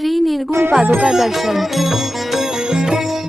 श्री निर्गुण पादुका दर्शन.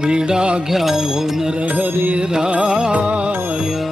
विडा घ्यावो नरहरी राया.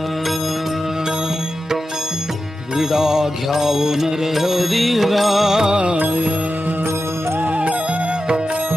विडा घ्यावो नरहरी राया.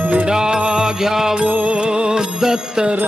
विडा घ्यावो दत्तराया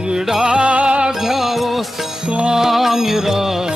विडा घ्यावो स्वामी राया.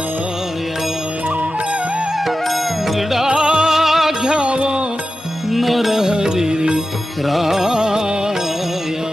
नरहरी राया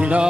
उडा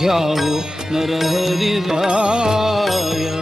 घ्यावो नरहरी राया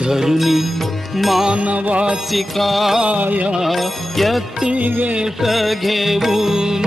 धरुणी मानवाची काया यती वेष घेऊन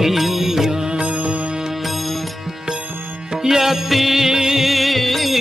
यती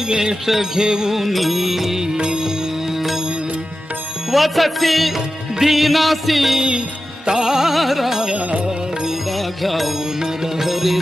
वेष घेऊन वसती दीनासी ताराया विडा घ्याऊन हरी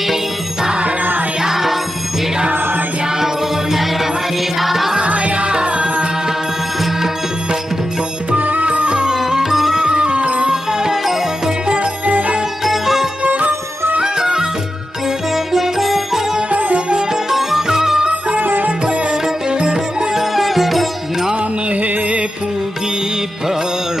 फल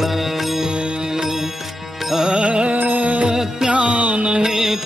ज्ञान हे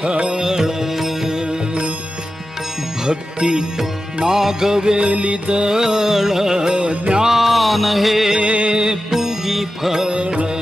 फल भक्ति नागवेली दळ ज्ञान हे पुगी फळ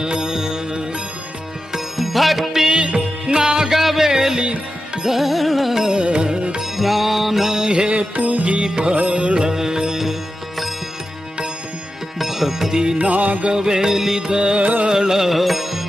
ಸತ್ತಿನಾಗವೇಲಿದಳ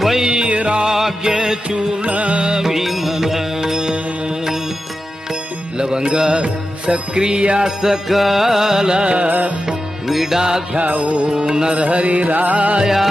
ವೈರಾಗ್ಯ ಚೂರ್ಣ ವಿಮಲ. ಲವಂಗ चूर्णीमलङ्गक्रिया सकल विडाखाओ नरहरि राया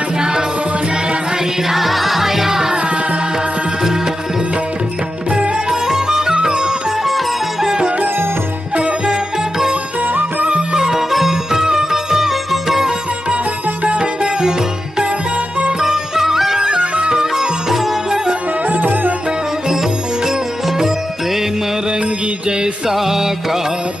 जैसा कात।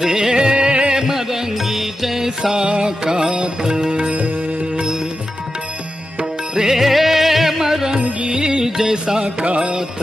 प्रेम रंगी जैसा कात। जैसा कात।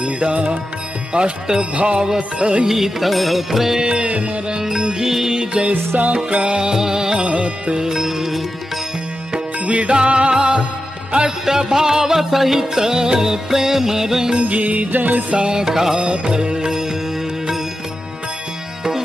विडा अष्टभाव सहित प्रेम जैसा कात। विडा अष्टभाव सहित प्रेम खात विडा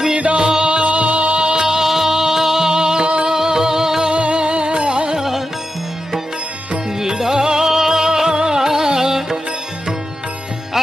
विडा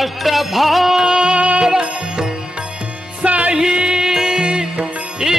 अष्टभाव सही प्रेमरङ्गी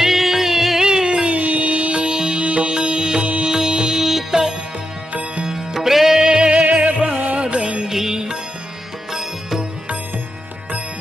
मरङ्गी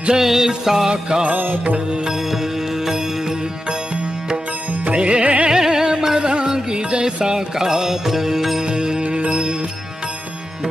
जै प्रेमरङ्गी प्रे मरङ्गी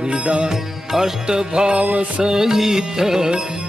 विदा अष्टभाव सहित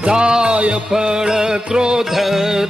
दाय फळ क्रोध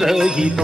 रहित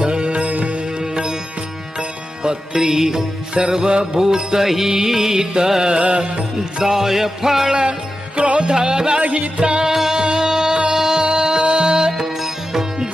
पत्री सर्वभूत हित जाय फळ क्रोध रहित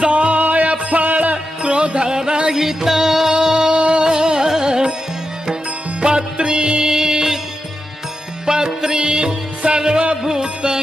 जाय फळ क्रोध रहित पत्री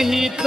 सर्वभूत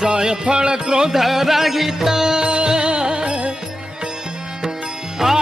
जायफळ क्रोध क्रोध रहित आ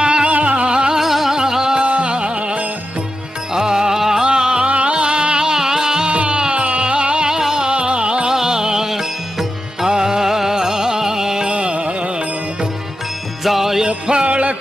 आ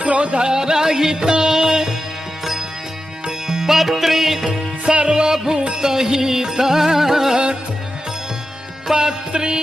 क्रोध रहित पत्री सर्वभूत हित पत्री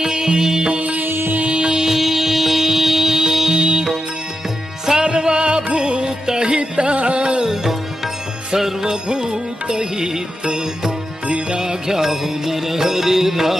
सर्वभूत हित सर्वभूत हित विडा घ्याहून हो हरिरा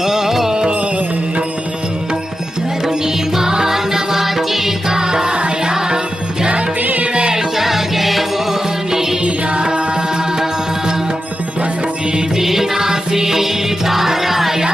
विनाशी ताराया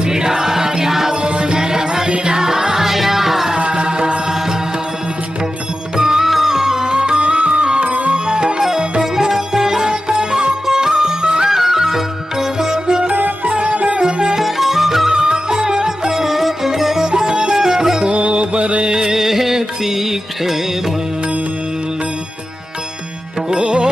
विडा घ्यावो नरहरिराया. हो बरे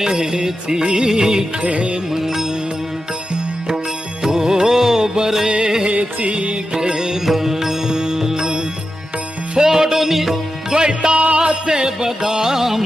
बरे खेम. मन हो बरे तीठे मन फोडून द्वैताचे बदाम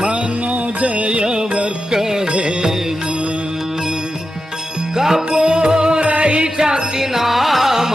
मनोजयवर कहे कापोराई शांती नाम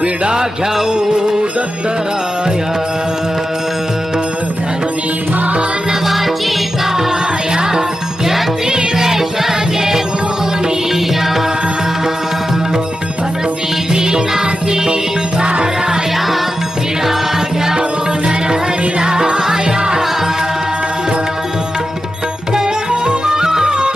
विडा घ्याऊ दत्तराया.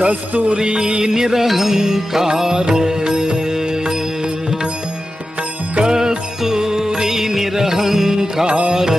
कस्तूरी निरहङ्कार कस्तूरी निरहङ्कार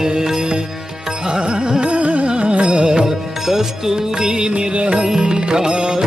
कस्तूरी निरहङ्कार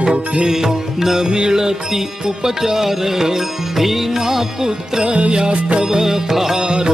कोठे न मिलति उपचार भीमापुत्र यास्तव भार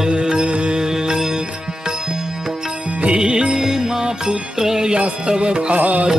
पुत्र यास्तव भार।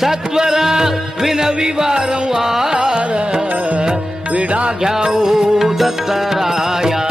सत्वर विनवी वारंवार विडा घ्याऊ दत्तराया।